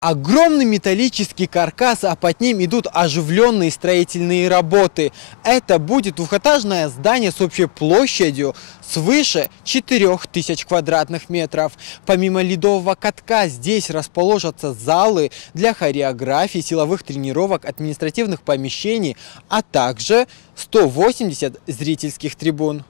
Огромный металлический каркас, а под ним идут оживленные строительные работы. Это будет двухэтажное здание с общей площадью свыше 4000 квадратных метров. Помимо ледового катка здесь расположатся залы для хореографии, силовых тренировок, административных помещений, а также 180 зрительских трибун.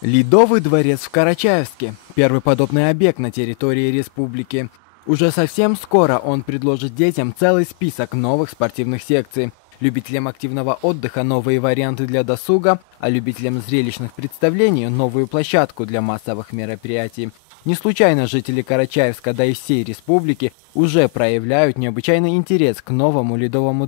Ледовый дворец в Карачаевске – первый подобный объект на территории республики. Уже совсем скоро он предложит детям целый список новых спортивных секций. Любителям активного отдыха новые варианты для досуга, а любителям зрелищных представлений новую площадку для массовых мероприятий. Не случайно жители Карачаевска, да и всей республики, уже проявляют необычайный интерес к новому Ледовому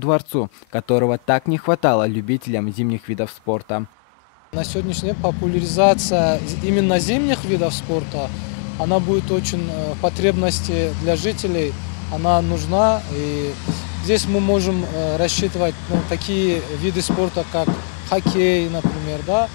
дворцу, которого так не хватало любителям зимних видов спорта. На сегодняшний день популяризация именно зимних видов спорта она будет очень э, потребности для жителей, она нужна. И здесь мы можем э, рассчитывать ну, такие виды спорта, как хоккей, например, да,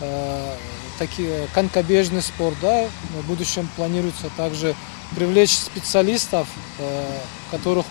э, такие конькобежный спорт, да, в будущем планируется также привлечь специалистов, которых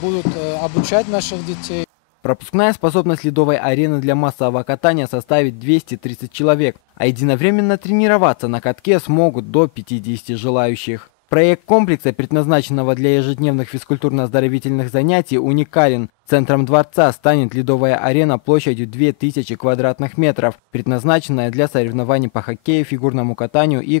будут обучать наших детей. Пропускная способность ледовой арены для массового катания составит 230 человек, а единовременно тренироваться на катке смогут до 50 желающих. Проект комплекса, предназначенного для ежедневных физкультурно-оздоровительных занятий, уникален. Центром дворца станет ледовая арена площадью 2000 квадратных метров, предназначенная для соревнований по хоккею, фигурному катанию и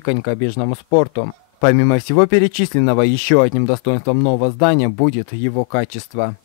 конькобежному спорту. Помимо всего перечисленного, еще одним достоинством нового здания будет его качество.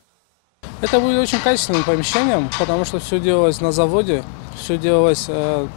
Это будет очень качественным помещением, потому что все делалось на заводе, все делалось э,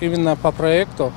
именно по проекту.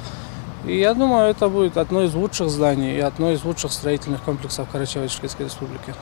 И я думаю, это будет одно из лучших зданий и одно из лучших строительных комплексов Карачаево-Черкесской республики.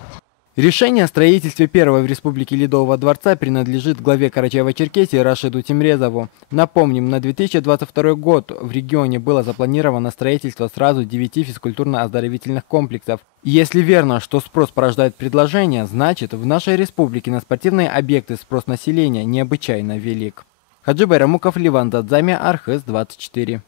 Решение о строительстве первого в Республике Ледового дворца принадлежит главе Карачаева-Черкесии Рашиду Тимрезову. Напомним, на 2022 год в регионе было запланировано строительство сразу 9 физкультурно-оздоровительных комплексов. Если верно, что спрос порождает предложение, значит в нашей республике на спортивные объекты спрос населения необычайно велик. Хаджи Байрамуков, Ливан Дадзами, Архыз 24.